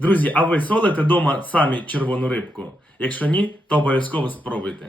Друзі, а ви солите дома самі червону рибку? Якщо ні, то обов'язково спробуйте.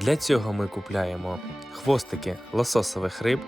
Для цього ми купляємо хвостики лососових риб.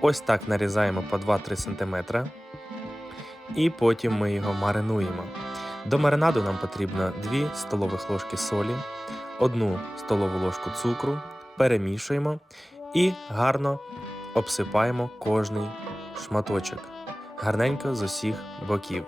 Ось так нарізаємо по 2-3 см. І потім ми його маринуємо. До маринаду нам потрібно 2 столових ложки солі, 1 столову ложку цукру, перемішуємо і гарно обсипаємо кожний шматочок. Гарненько з усіх боків.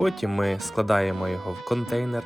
Потім ми складаємо його в контейнер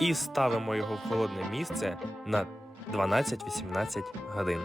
і ставимо його в холодне місце на 12-18 годин.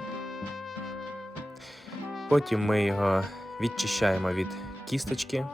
Потім ми його відчищаємо від кісточки,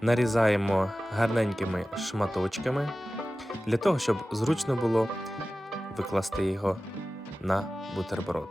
нарізаємо гарненькими шматочками для того, щоб зручно було викласти його на бутерброд.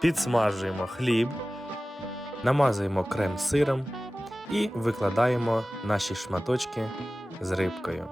Підсмажуємо хліб, намазуємо крем сиром і викладаємо наші шматочки з рибкою.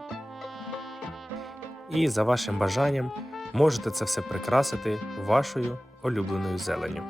І за вашим бажанням можете це все прикрасити вашою улюбленою зеленю.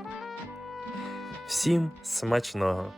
Всім смачного!